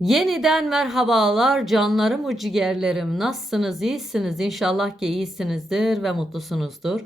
Yeniden merhabalar canlarım ciğerlerim. Nasılsınız? İyisiniz. İnşallah ki iyisinizdir ve mutlusunuzdur.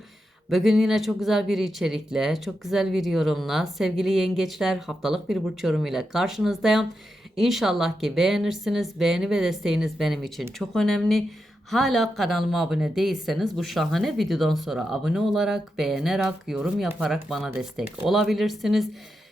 Bugün yine çok güzel bir içerikle, çok güzel bir yorumla sevgili yengeçler haftalık bir burç yorumuyla karşınızdayım. İnşallah ki beğenirsiniz. Beğeni ve desteğiniz benim için çok önemli. Hala kanalıma abone değilseniz bu şahane videodan sonra abone olarak, beğenerek, yorum yaparak bana destek olabilirsiniz.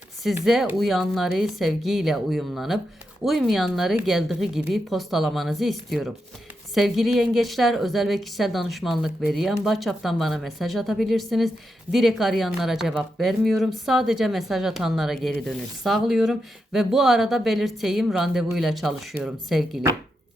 Size uyanları sevgiyle uyumlanıp uymayanları geldiği gibi postalamanızı istiyorum. Sevgili yengeçler özel ve kişisel danışmanlık veriyen WhatsApp'tan bana mesaj atabilirsiniz. Direkt arayanlara cevap vermiyorum. Sadece mesaj atanlara geri dönüş sağlıyorum. Ve bu arada belirteyim randevuyla çalışıyorum sevgili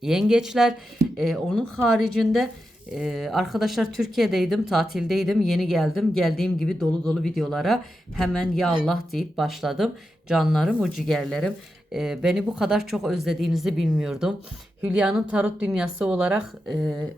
yengeçler. Ee, onun haricinde ee, arkadaşlar Türkiye'deydim, tatildeydim, yeni geldim. Geldiğim gibi dolu dolu videolara hemen ya Allah deyip başladım. Canlarım, o ciğerlerim. Ee, beni bu kadar çok özlediğinizi bilmiyordum. Hülya'nın tarot dünyası olarak e,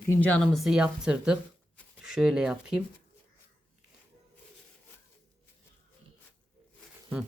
fincanımızı yaptırdık. Şöyle yapayım. Hı.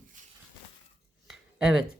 Evet,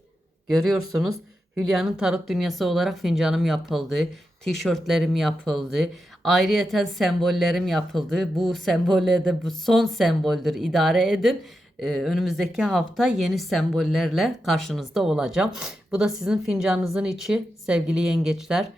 görüyorsunuz. Hülya'nın tarot dünyası olarak fincanım yapıldı. Tişörtlerim yapıldı. Ayrıyeten sembollerim yapıldı. Bu sembollerde bu son semboldür. İdare edin. Ee, önümüzdeki hafta yeni sembollerle karşınızda olacağım. Bu da sizin fincanınızın içi sevgili yengeçler.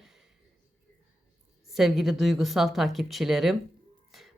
Sevgili duygusal takipçilerim.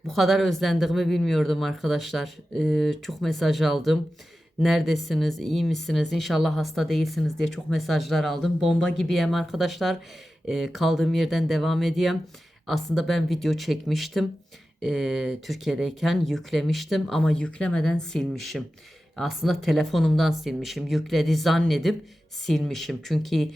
Bu kadar özlendiğimi bilmiyordum arkadaşlar. Ee, çok mesaj aldım. Neredesiniz? İyi misiniz? İnşallah hasta değilsiniz diye çok mesajlar aldım. Bomba gibiyim arkadaşlar. Ee, kaldığım yerden devam edeyim. Aslında ben video çekmiştim. Ee, Türkiye'deyken yüklemiştim ama yüklemeden silmişim. Aslında telefonumdan silmişim. Yükledi zannedip silmişim. Çünkü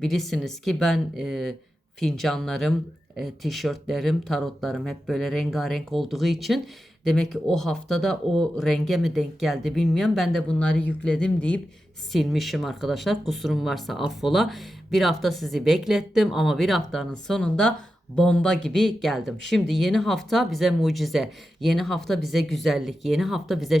bilirsiniz ki ben e, fincanlarım, e, tişörtlerim, tarotlarım hep böyle rengarenk olduğu için demek ki o haftada o renge mi denk geldi bilmiyorum. Ben de bunları yükledim deyip silmişim arkadaşlar. Kusurum varsa affola. Bir hafta sizi beklettim ama bir haftanın sonunda bomba gibi geldim. Şimdi yeni hafta bize mucize, yeni hafta bize güzellik, yeni hafta bize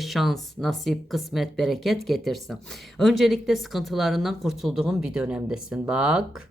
şans, nasip, kısmet, bereket getirsin. Öncelikle sıkıntılarından kurtulduğun bir dönemdesin. Bak.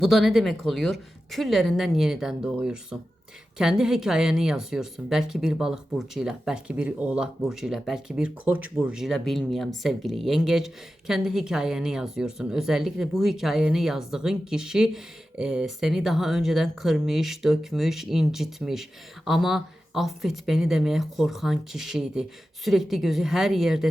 Bu da ne demek oluyor? Küllerinden yeniden doğuyorsun. Kendi hikayeni yazıyorsun. Belki bir balık burcuyla, belki bir oğlak burcuyla, belki bir koç burcuyla bilmeyen sevgili yengeç. Kendi hikayeni yazıyorsun. Özellikle bu hikayeni yazdığın kişi e, seni daha önceden kırmış, dökmüş, incitmiş. Ama affet beni demeye korkan kişiydi. Sürekli gözü her yerde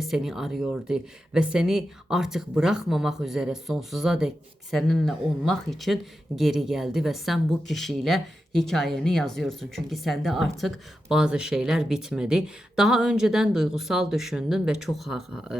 seni arıyordu ve seni artık bırakmamak üzere sonsuza dek seninle olmak için geri geldi ve sen bu kişiyle hikayeni yazıyorsun. Çünkü sende artık bazı şeyler bitmedi. Daha önceden duygusal düşündün ve çok e,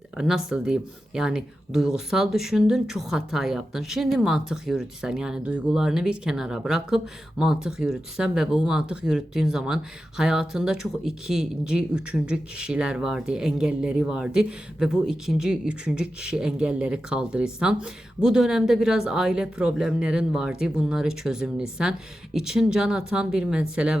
nasıl diyeyim yani duygusal düşündün çok hata yaptın. Şimdi mantık yürütsen yani duygularını bir kenara bırakıp mantık yürütsen ve bu mantık yürüttüğün zaman hayatında çok ikinci, üçüncü kişiler vardı, engelleri vardı ve bu ikinci, üçüncü kişi engelleri kaldırırsan bu dönemde biraz aile problemlerin vardı. Bunları çözümlesen için can atan bir mesele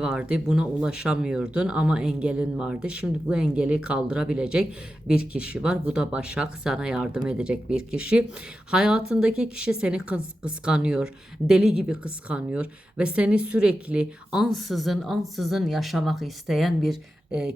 vardı. Buna ulaşamıyordun ama engelin vardı. Şimdi bu engeli kaldırabilecek bir kişi var. Bu da Başak sana yardım edecek bir kişi. Hayatındaki kişi seni kıs kıskanıyor. Deli gibi kıskanıyor ve seni sürekli ansızın ansızın yaşamak isteyen bir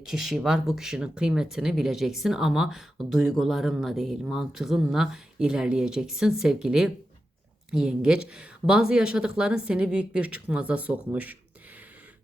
kişi var. Bu kişinin kıymetini bileceksin ama duygularınla değil, mantığınla ilerleyeceksin sevgili yengeç. Bazı yaşadıkların seni büyük bir çıkmaza sokmuş.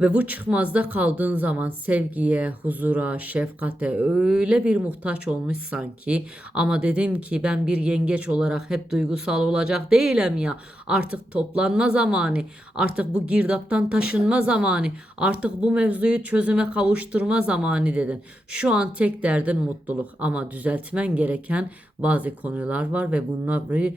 Ve bu çıkmazda kaldığın zaman sevgiye, huzura, şefkate öyle bir muhtaç olmuş sanki. Ama dedim ki ben bir yengeç olarak hep duygusal olacak değilim ya. Artık toplanma zamanı, artık bu girdaptan taşınma zamanı, artık bu mevzuyu çözüme kavuşturma zamanı dedin. Şu an tek derdin mutluluk ama düzeltmen gereken bazı konular var ve bunları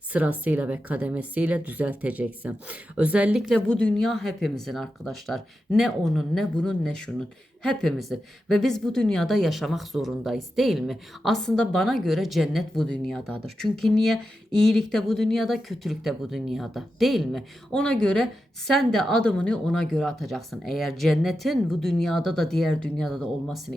sırasıyla ve kademesiyle düzelteceksin. Özellikle bu dünya hepimizin arkadaşlar. Ne onun ne bunun ne şunun. Hepimizin ve biz bu dünyada yaşamak zorundayız değil mi? Aslında bana göre cennet bu dünyadadır. Çünkü niye? İyilikte bu dünyada, kötülükte bu dünyada değil mi? Ona göre sen de adımını ona göre atacaksın. Eğer cennetin bu dünyada da diğer dünyada da olmasını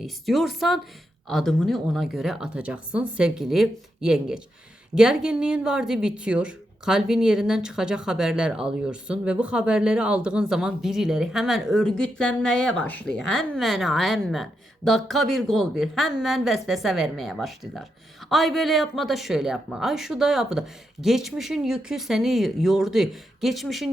istiyorsan Adımını ona göre atacaksın sevgili yengeç. Gerginliğin vardı bitiyor. Kalbin yerinden çıkacak haberler alıyorsun ve bu haberleri aldığın zaman birileri hemen örgütlenmeye başlıyor. Hemen hemen. Dakika bir gol bir. Hemen vesvese vermeye başlıyorlar. Ay böyle yapma da şöyle yapma. Ay şu da yap da. Geçmişin yükü seni yordu. Geçmişin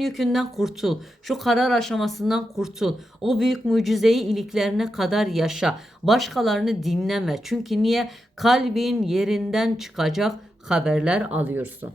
yükünden kurtul. Şu karar aşamasından kurtul. O büyük mucizeyi iliklerine kadar yaşa. Başkalarını dinleme. Çünkü niye? Kalbin yerinden çıkacak haberler alıyorsun.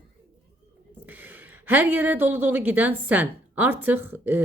Her yere dolu dolu giden sen artık e,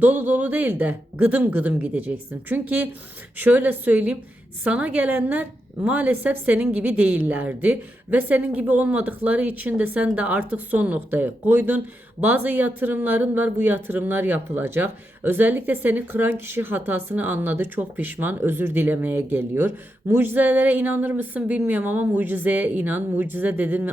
dolu dolu değil de gıdım gıdım gideceksin. Çünkü şöyle söyleyeyim sana gelenler maalesef senin gibi değillerdi ve senin gibi olmadıkları için de sen de artık son noktaya koydun. Bazı yatırımların var bu yatırımlar yapılacak. Özellikle seni kıran kişi hatasını anladı çok pişman özür dilemeye geliyor. Mucizelere inanır mısın bilmiyorum ama mucizeye inan. Mucize dedin mi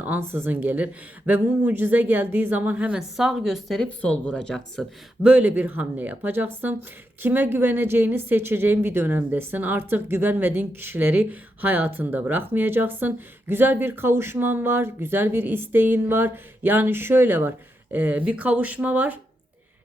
ansızın gelir ve bu mucize geldiği zaman hemen sağ gösterip sol vuracaksın. Böyle bir hamle yapacaksın. Kime güveneceğini seçeceğin bir dönemdesin. Artık güvenmediğin kişileri hayatında bırakmayacaksın. Güzel bir kavuşman var, güzel bir isteğin var. Yani şöyle var. e, bir kavuşma var,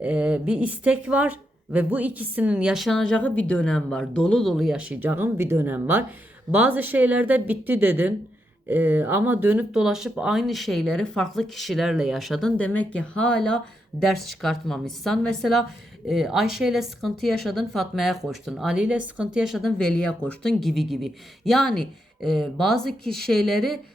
e, bir istek var ve bu ikisinin yaşanacağı bir dönem var. Dolu dolu yaşayacağın bir dönem var. Bazı şeylerde bitti dedin. e, ama dönüp dolaşıp aynı şeyleri farklı kişilerle yaşadın. Demek ki hala ders çıkartmamışsan. Mesela e, Ayşe ile sıkıntı yaşadın Fatma'ya koştun. Ali ile sıkıntı yaşadın Veli'ye koştun gibi gibi. Yani e, bazı şeyleri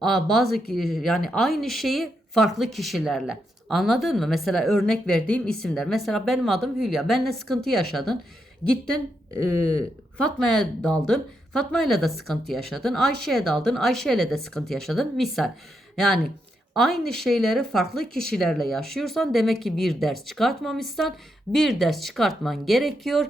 bazı yani aynı şeyi farklı kişilerle. Anladın mı? Mesela örnek verdiğim isimler. Mesela benim adım Hülya. Benle sıkıntı yaşadın. Gittin e, Fatma'ya daldın. Fatma ile de sıkıntı yaşadın. Ayşe'ye daldın. Ayşe ile de sıkıntı yaşadın. Misal. Yani aynı şeyleri farklı kişilerle yaşıyorsan demek ki bir ders çıkartmamışsan bir ders çıkartman gerekiyor.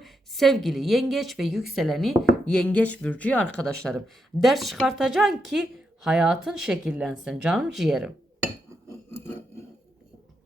Sevgili yengeç ve yükseleni yengeç burcu arkadaşlarım. Ders çıkartacaksın ki hayatın şekillensin canım ciğerim.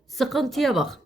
Sıkıntıya bak.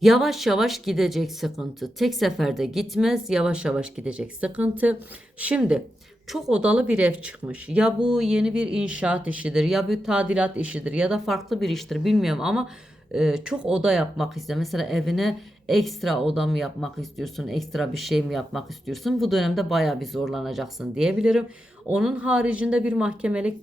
Yavaş yavaş gidecek sıkıntı. Tek seferde gitmez. Yavaş yavaş gidecek sıkıntı. Şimdi çok odalı bir ev çıkmış. Ya bu yeni bir inşaat işidir ya bir tadilat işidir ya da farklı bir iştir bilmiyorum ama e, çok oda yapmak istiyor. Mesela evine ekstra oda mı yapmak istiyorsun? Ekstra bir şey mi yapmak istiyorsun? Bu dönemde baya bir zorlanacaksın diyebilirim. Onun haricinde bir mahkemelik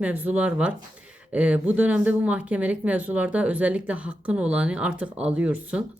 mevzular var. E, bu dönemde bu mahkemelik mevzularda özellikle hakkın olanı artık alıyorsun.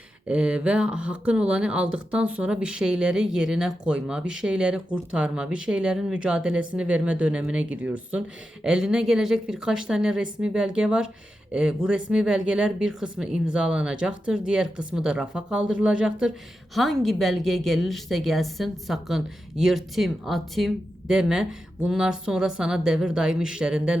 E, ve hakkın olanı aldıktan sonra bir şeyleri yerine koyma, bir şeyleri kurtarma, bir şeylerin mücadelesini verme dönemine giriyorsun. Eline gelecek birkaç tane resmi belge var. E, bu resmi belgeler bir kısmı imzalanacaktır, diğer kısmı da rafa kaldırılacaktır. Hangi belge gelirse gelsin sakın yırtayım, atayım deme. Bunlar sonra sana devir daim işlerinde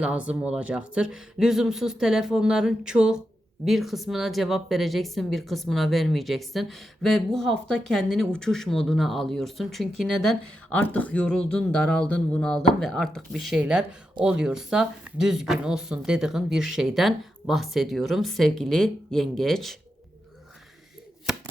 lazım olacaktır. Lüzumsuz telefonların çok bir kısmına cevap vereceksin, bir kısmına vermeyeceksin ve bu hafta kendini uçuş moduna alıyorsun. Çünkü neden? Artık yoruldun, daraldın, bunaldın ve artık bir şeyler oluyorsa düzgün olsun dediğin bir şeyden bahsediyorum sevgili yengeç.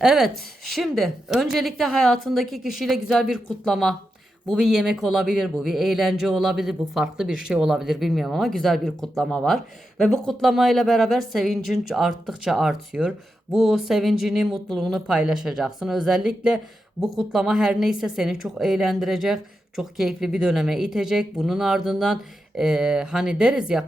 Evet, şimdi öncelikle hayatındaki kişiyle güzel bir kutlama. Bu bir yemek olabilir, bu bir eğlence olabilir, bu farklı bir şey olabilir bilmiyorum ama güzel bir kutlama var. Ve bu kutlamayla beraber sevincin arttıkça artıyor. Bu sevincini, mutluluğunu paylaşacaksın. Özellikle bu kutlama her neyse seni çok eğlendirecek, çok keyifli bir döneme itecek. Bunun ardından eee, hani deriz ya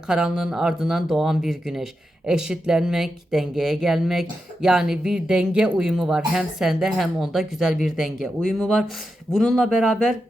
karanlığın ardından doğan bir güneş. Eşitlenmek, dengeye gelmek yani bir denge uyumu var. Hem sende hem onda güzel bir denge uyumu var. Bununla beraber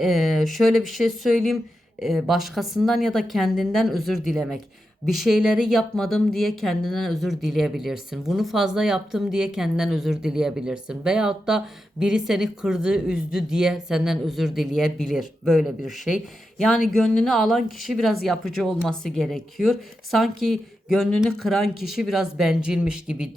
ee, şöyle bir şey söyleyeyim. Ee, başkasından ya da kendinden özür dilemek. Bir şeyleri yapmadım diye kendinden özür dileyebilirsin. Bunu fazla yaptım diye kendinden özür dileyebilirsin. Veyahut da biri seni kırdı, üzdü diye senden özür dileyebilir. Böyle bir şey. Yani gönlünü alan kişi biraz yapıcı olması gerekiyor. Sanki gönlünü kıran kişi biraz bencilmiş gibi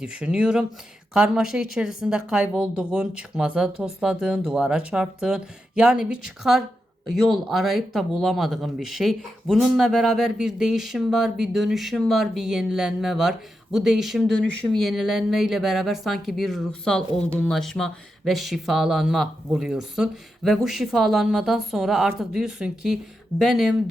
düşünüyorum. Karmaşa içerisinde kaybolduğun, çıkmaza tosladığın, duvara çarptığın yani bir çıkar yol arayıp da bulamadığın bir şey. Bununla beraber bir değişim var, bir dönüşüm var, bir yenilenme var. Bu değişim, dönüşüm, yenilenme ile beraber sanki bir ruhsal olgunlaşma ve şifalanma buluyorsun. Ve bu şifalanmadan sonra artık diyorsun ki benim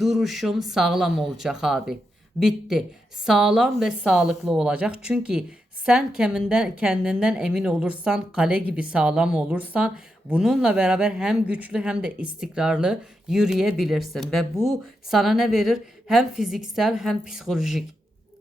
duruşum sağlam olacak abi. Bitti. Sağlam ve sağlıklı olacak. Çünkü sen kendinden, kendinden emin olursan, kale gibi sağlam olursan bununla beraber hem güçlü hem de istikrarlı yürüyebilirsin. Ve bu sana ne verir? Hem fiziksel hem psikolojik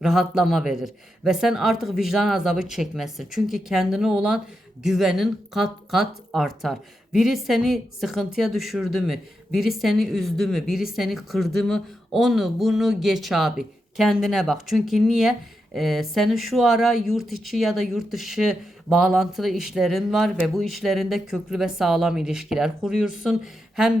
rahatlama verir. Ve sen artık vicdan azabı çekmezsin. Çünkü kendine olan güvenin kat kat artar. Biri seni sıkıntıya düşürdü mü? Biri seni üzdü mü? Biri seni kırdı mı? Onu bunu geç abi. Kendine bak. Çünkü niye? Ee, senin şu ara yurt içi ya da yurt dışı bağlantılı işlerin var ve bu işlerinde köklü ve sağlam ilişkiler kuruyorsun. Hem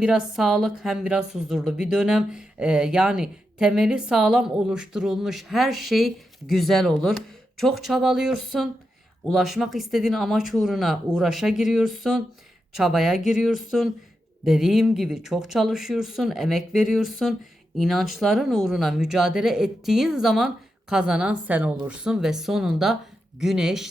biraz sağlık hem biraz huzurlu bir dönem. Ee, yani temeli sağlam oluşturulmuş her şey güzel olur. Çok çabalıyorsun. Ulaşmak istediğin amaç uğruna uğraşa giriyorsun. Çabaya giriyorsun. Dediğim gibi çok çalışıyorsun, emek veriyorsun. İnançların uğruna mücadele ettiğin zaman kazanan sen olursun ve sonunda güneş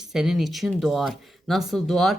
senin için doğar. Nasıl doğar?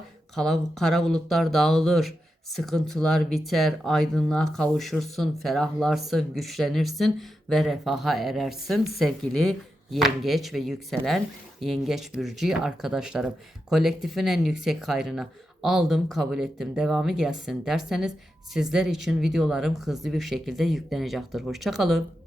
Kara bulutlar dağılır, sıkıntılar biter, aydınlığa kavuşursun, ferahlarsın, güçlenirsin ve refaha erersin sevgili yengeç ve yükselen yengeç bürcü arkadaşlarım. Kolektifin en yüksek hayrına aldım kabul ettim devamı gelsin derseniz sizler için videolarım hızlı bir şekilde yüklenecektir. Hoşçakalın.